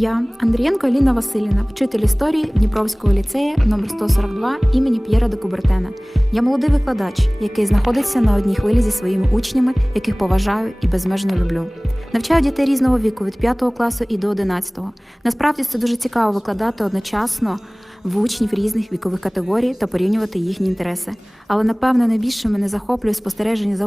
Я, Андрієнко Аліна Василіна, вчитель історії Дніпровського ліцею номер 142 імені П'єра де Кубертена. Я молодий викладач, який знаходиться на одній хвилі зі своїми учнями, яких поважаю і безмежно люблю. Навчаю дітей різного віку від 5 класу і до 11. Насправді це дуже цікаво викладати одночасно в учнів різних вікових категорій та порівнювати їхні інтереси. Але напевно найбільше мене захоплює спостереження за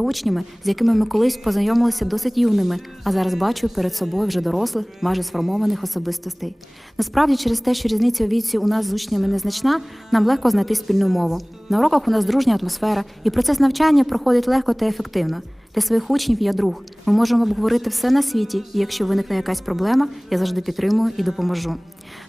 учнями, з якими ми колись познайомилися досить юними, а зараз бачу перед собою вже дорослих, майже сформованих особистостей. Насправді, через те, що різниця у віці у нас з учнями незначна, нам легко знайти спільну мову. На уроках у нас дружня атмосфера, і процес навчання проходить легко та ефективно. Для своїх учнів я друг. Ми можемо обговорити все на світі, і якщо виникне якась проблема, я завжди підтримую і допоможу.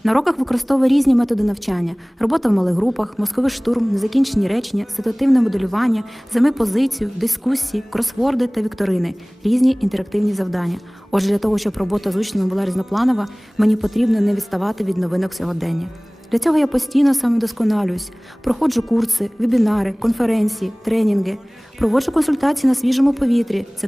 На уроках використовую різні методи навчання: робота в малих групах, мозковий штурм, незакінчені речення, ситуативне моделювання, займи позицію, дискусії, кросворди та вікторини, різні інтерактивні завдання. Отже, для того, щоб робота з учнями була різнопланова, мені потрібно не відставати від новинок сьогодення. Для цього я постійно самовдосконалююсь, проходжу курси, вебінари, конференції, тренінги, проводжу консультації на свіжому повітрі. Це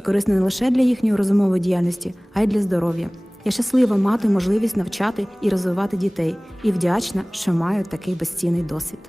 корисно не лише для їхньої розумової діяльності, а й для здоров'я. Я щаслива мати можливість навчати і розвивати дітей і вдячна, що маю такий безцінний досвід.